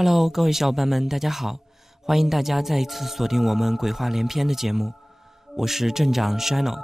Hello，各位小伙伴们，大家好！欢迎大家再一次锁定我们《鬼话连篇》的节目，我是镇长 Shino。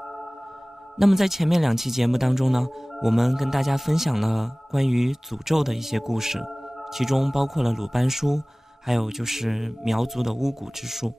那么在前面两期节目当中呢，我们跟大家分享了关于诅咒的一些故事，其中包括了鲁班书，还有就是苗族的巫蛊之术。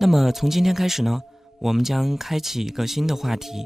那么从今天开始呢，我们将开启一个新的话题。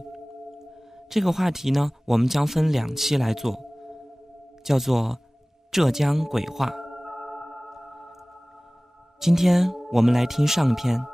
这个话题呢，我们将分两期来做，叫做。浙江鬼话。今天我们来听上篇《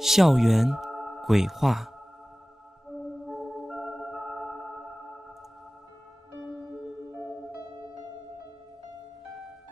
校园鬼话》。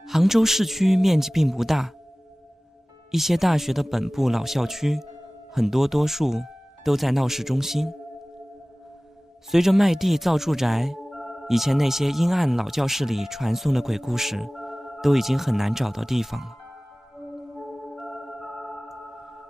杭州市区面积并不大，一些大学的本部老校区，很多多数都在闹市中心。随着卖地造住宅。以前那些阴暗老教室里传颂的鬼故事，都已经很难找到地方了。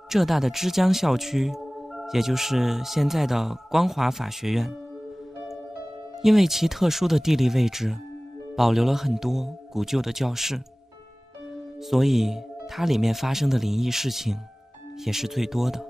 浙大的枝江校区，也就是现在的光华法学院，因为其特殊的地理位置，保留了很多古旧的教室，所以它里面发生的灵异事情，也是最多的。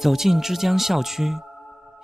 走进枝江校区。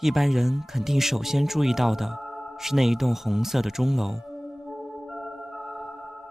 一般人肯定首先注意到的是那一栋红色的钟楼。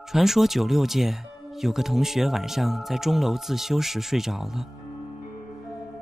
传说九六届有个同学晚上在钟楼自修时睡着了，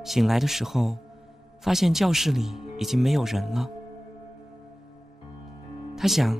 醒来的时候，发现教室里已经没有人了。他想，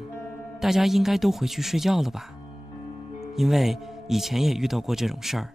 大家应该都回去睡觉了吧，因为以前也遇到过这种事儿，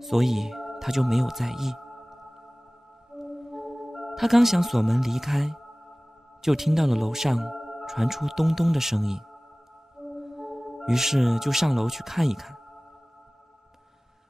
所以他就没有在意。他刚想锁门离开，就听到了楼上传出咚咚的声音。于是就上楼去看一看。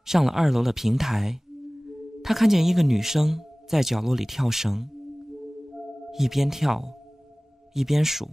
上了二楼的平台，他看见一个女生在角落里跳绳，一边跳，一边数：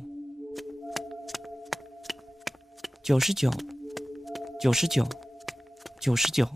九十九，九十九，九十九。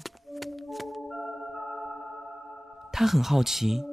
他很好奇。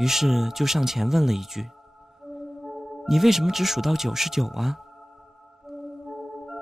于是就上前问了一句：“你为什么只数到九十九啊？”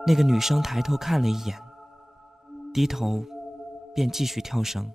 那个女生抬头看了一眼，低头，便继续跳绳。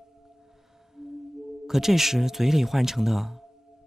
可这时嘴里换成的，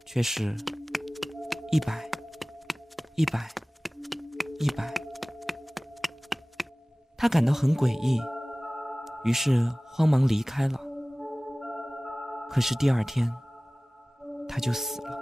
却是一百、一百、一百。他感到很诡异，于是慌忙离开了。可是第二天。他就死了。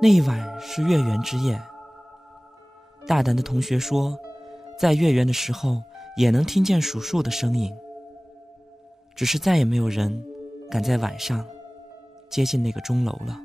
那一晚是月圆之夜。大胆的同学说，在月圆的时候也能听见数数的声音。只是再也没有人敢在晚上接近那个钟楼了。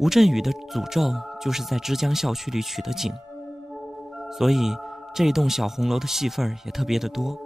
吴镇宇的诅咒就是在枝江校区里取的景，所以这一栋小红楼的戏份也特别的多。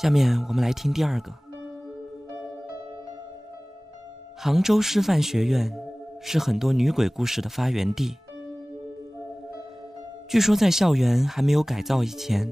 下面我们来听第二个。杭州师范学院是很多女鬼故事的发源地。据说在校园还没有改造以前，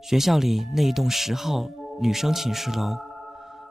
学校里那一栋十号女生寝室楼，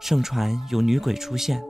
盛传有女鬼出现。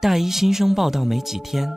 大一新生报到没几天，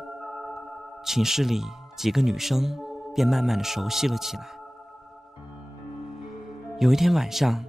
寝室里几个女生便慢慢的熟悉了起来。有一天晚上，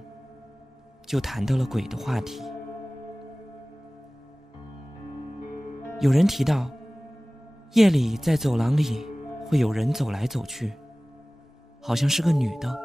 就谈到了鬼的话题。有人提到，夜里在走廊里会有人走来走去，好像是个女的，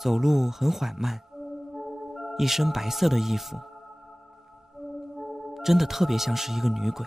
走路很缓慢，一身白色的衣服。真的特别像是一个女鬼。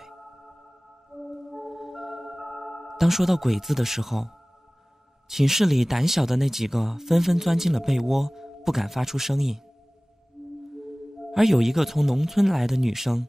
当说到“鬼”字的时候，寝室里胆小的那几个纷纷钻进了被窝，不敢发出声音。而有一个从农村来的女生，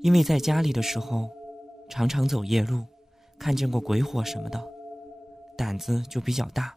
因为在家里的时候常常走夜路，看见过鬼火什么的，胆子就比较大，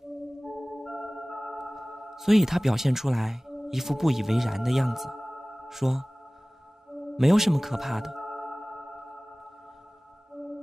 所以她表现出来一副不以为然的样子，说：“没有什么可怕的。”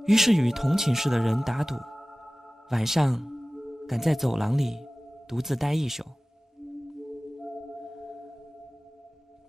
于是与同寝室的人打赌，晚上敢在走廊里独自待一宿。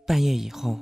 半夜以后，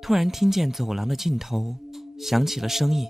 突然听见走廊的尽头响起了声音，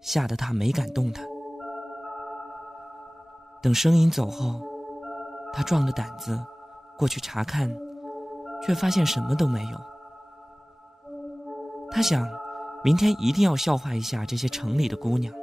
吓得他没敢动弹。等声音走后，他壮着胆子过去查看，却发现什么都没有。他想。明天一定要笑话一下这些城里的姑娘。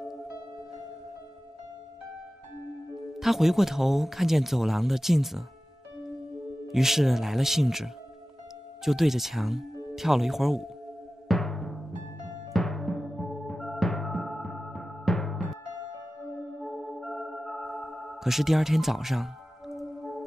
他回过头看见走廊的镜子，于是来了兴致，就对着墙跳了一会儿舞。可是第二天早上，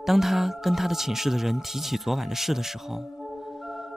当他跟他的寝室的人提起昨晚的事的时候，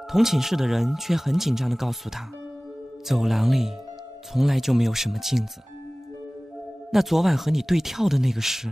同寝室的人却很紧张的告诉他。走廊里从来就没有什么镜子。那昨晚和你对跳的那个是？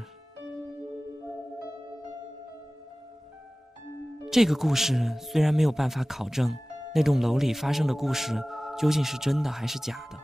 这个故事虽然没有办法考证那栋楼里发生的故事究竟是真的还是假的，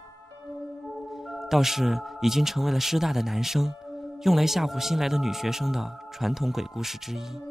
倒是已经成为了师大的男生用来吓唬新来的女学生的传统鬼故事之一。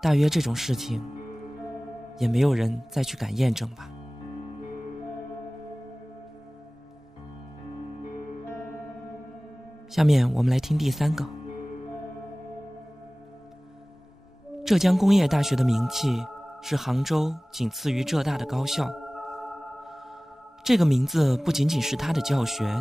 大约这种事情，也没有人再去敢验证吧。下面我们来听第三个。浙江工业大学的名气是杭州仅次于浙大的高校。这个名字不仅仅是他的教学，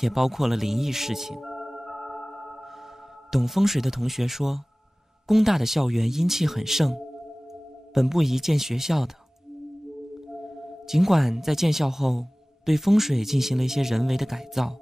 也包括了灵异事情。懂风水的同学说，工大的校园阴气很盛，本不宜建学校的。尽管在建校后对风水进行了一些人为的改造。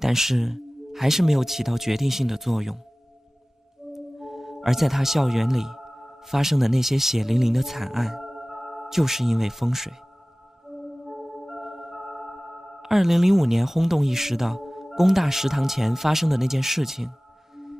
但是，还是没有起到决定性的作用。而在他校园里发生的那些血淋淋的惨案，就是因为风水。二零零五年轰动一时的工大食堂前发生的那件事情，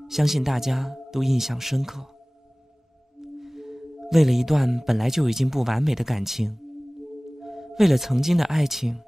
相信大家都印象深刻。为了一段本来就已经不完美的感情，为了曾经的爱情，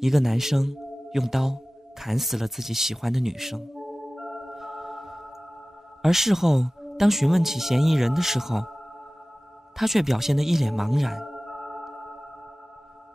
一个男生用刀。砍死了自己喜欢的女生，而事后当询问起嫌疑人的时候，他却表现得一脸茫然。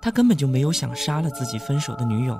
他根本就没有想杀了自己分手的女友，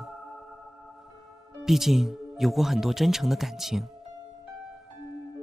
毕竟有过很多真诚的感情。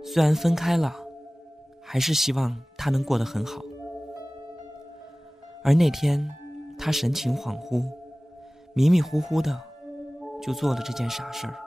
虽然分开了，还是希望她能过得很好。而那天，他神情恍惚，迷迷糊糊的。就做了这件傻事儿，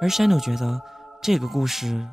而山牛觉得这个故事，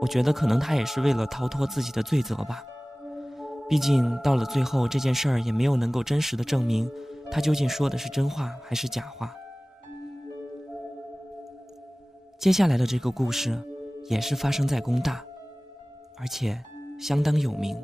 我觉得可能他也是为了逃脱自己的罪责吧。毕竟到了最后，这件事儿也没有能够真实的证明他究竟说的是真话还是假话。接下来的这个故事，也是发生在工大，而且相当有名。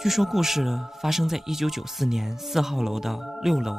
据说故事发生在一九九四年四号楼的六楼。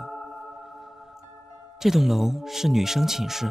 这栋楼是女生寝室。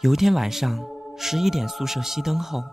有一天晚上十一点，宿舍熄灯后，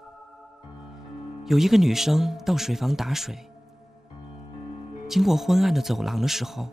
有一个女生到水房打水。经过昏暗的走廊的时候，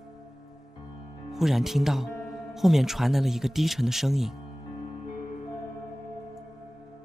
忽然听到后面传来了一个低沉的声音：“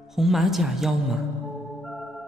红马甲要吗？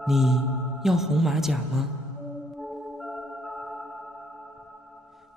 你要红马甲吗？”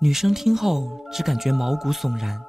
女生听后只感觉毛骨悚然，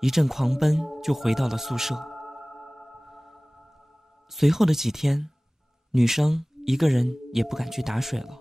一阵狂奔就回到了宿舍。随后的几天，女生一个人也不敢去打水了。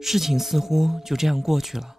事情似乎就这样过去了。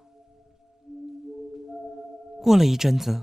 过了一阵子，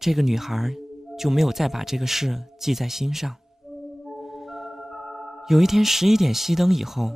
这个女孩就没有再把这个事记在心上。有一天十一点熄灯以后，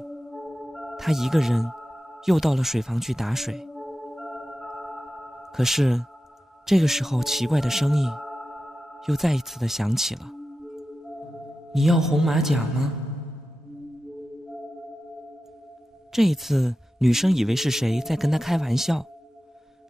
她一个人又到了水房去打水。可是，这个时候奇怪的声音又再一次的响起了：“你要红马甲吗？”这一次，女生以为是谁在跟她开玩笑，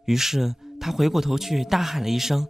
于是她回过头去大喊了一声：“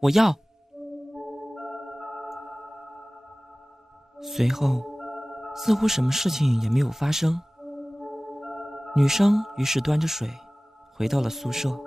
我要！”随后，似乎什么事情也没有发生。女生于是端着水，回到了宿舍。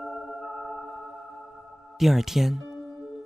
第二天，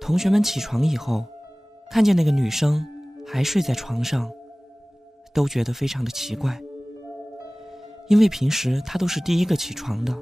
同学们起床以后，看见那个女生还睡在床上，都觉得非常的奇怪。因为平时她都是第一个起床的。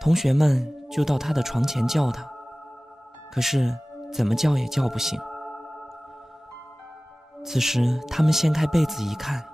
同学们就到她的床前叫她，可是怎么叫也叫不醒。此时，他们掀开被子一看，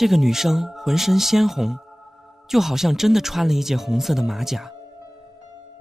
这个女生浑身鲜红，就好像真的穿了一件红色的马甲，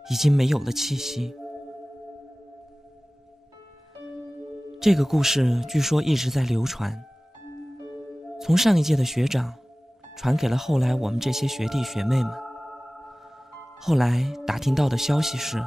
已经没有了气息。这个故事据说一直在流传，从上一届的学长传给了后来我们这些学弟学妹们。后来打听到的消息是，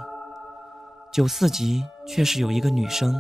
九四级确实有一个女生。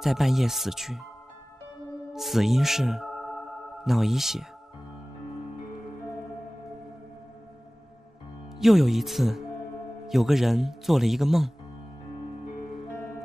在半夜死去，死因是脑溢血。又有一次，有个人做了一个梦，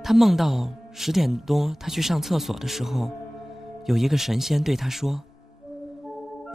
他梦到十点多，他去上厕所的时候，有一个神仙对他说：“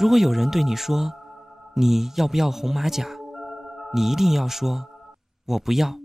如果有人对你说你要不要红马甲，你一定要说我不要。”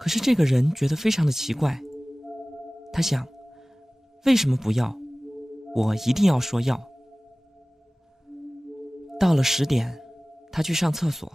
可是这个人觉得非常的奇怪。他想，为什么不要？我一定要说要。到了十点，他去上厕所，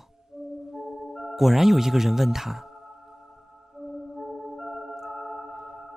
果然有一个人问他：“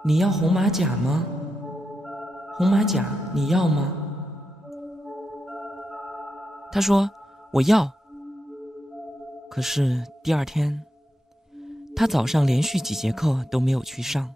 你要红马甲吗？红马甲你要吗？”他说：“我要。”可是第二天，他早上连续几节课都没有去上。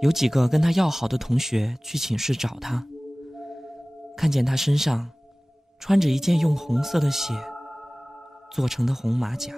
有几个跟他要好的同学去寝室找他，看见他身上穿着一件用红色的血做成的红马甲。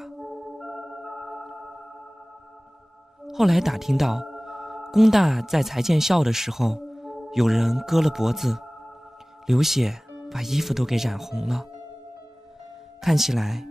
后来打听到，工大在裁建校的时候，有人割了脖子，流血把衣服都给染红了，看起来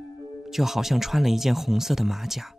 就好像穿了一件红色的马甲。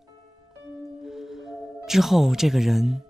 之后这个人。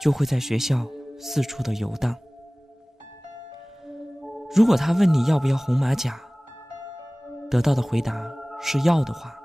就会在学校四处的游荡。如果他问你要不要红马甲，得到的回答是要的话，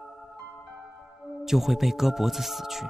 就会被割脖子死去。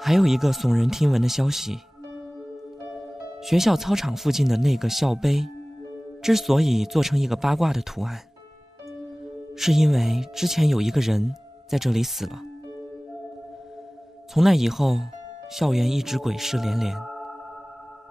还有一个耸人听闻的消息：学校操场附近的那个校碑，之所以做成一个八卦的图案，是因为之前有一个人在这里死了。从那以后，校园一直鬼事连连。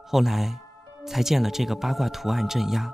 后来，才建了这个八卦图案镇压。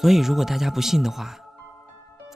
所以，如果大家不信的话，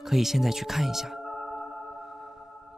可以现在去看一下，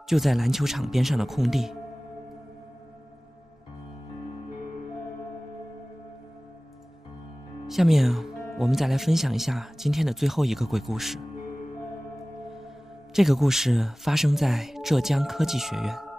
就在篮球场边上的空地。下面，我们再来分享一下今天的最后一个鬼故事。这个故事发生在浙江科技学院。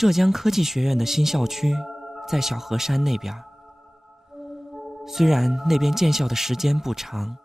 浙江科技学院的新校区在小河山那边。虽然那边建校的时间不长，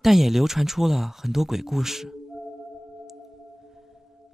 但也流传出了很多鬼故事。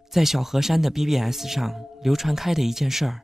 在小河山的 BBS 上流传开的一件事儿，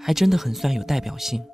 还真的很算有代表性。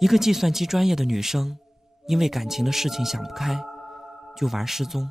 一个计算机专业的女生，因为感情的事情想不开，就玩失踪。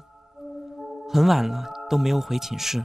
很晚了都没有回寝室，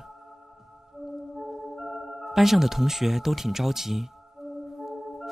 班上的同学都挺着急，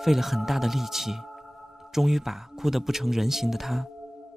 费了很大的力气，终于把哭得不成人形的他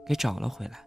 给找了回来。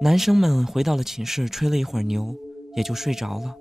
男生们回到了寝室，吹了一会儿牛，也就睡着了，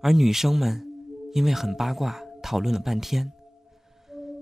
而女生们因为很八卦，讨论了半天。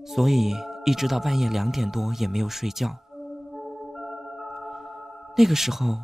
所以一直到半夜两点多也没有睡觉。那个时候，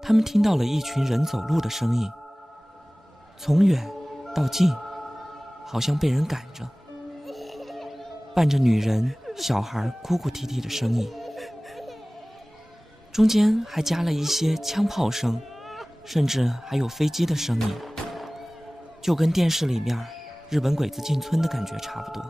他们听到了一群人走路的声音，从远到近，好像被人赶着，伴着女人、小孩哭哭啼啼的声音，中间还加了一些枪炮声，甚至还有飞机的声音，就跟电视里面日本鬼子进村的感觉差不多。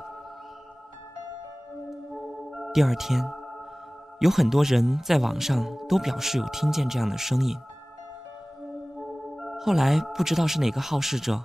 第二天。有很多人在网上都表示有听见这样的声音。后来不知道是哪个好事者，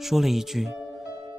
说了一句：“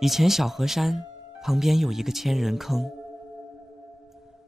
以前小河山旁边有一个千人坑。”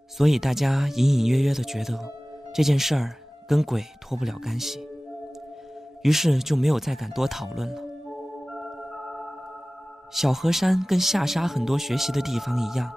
所以大家隐隐约约的觉得这件事儿跟鬼脱不了干系，于是就没有再敢多讨论了。小河山跟下沙很多学习的地方一样，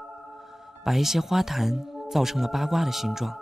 把一些花坛。造成了八卦的形状，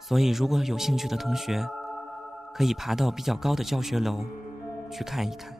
所以如果有兴趣的同学，可以爬到比较高的教学楼去看一看。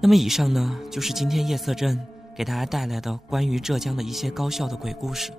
那么以上呢，就是今天夜色镇给大家带来的关于浙江的一些高校的鬼故事。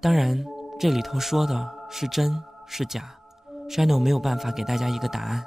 当然，这里头说的是真是假，Shino 没有办法给大家一个答案。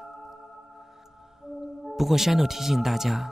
不过 Shino 提醒大家。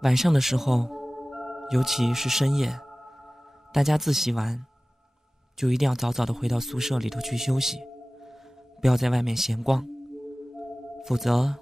晚上的时候，尤其是深夜，大家自习完，就一定要早早的回到宿舍里头去休息，不要在外面闲逛，否则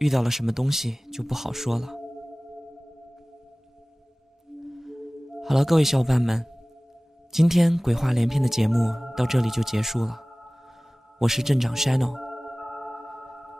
遇到了什么东西就不好说了。好了，各位小伙伴们，今天鬼话连篇的节目到这里就结束了，我是镇长 Shino，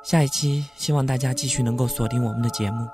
下一期希望大家继续能够锁定我们的节目。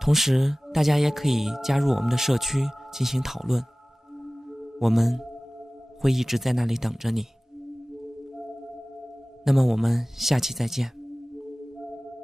同时，大家也可以加入我们的社区进行讨论，我们会一直在那里等着你。那么，我们下期再见，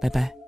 拜拜。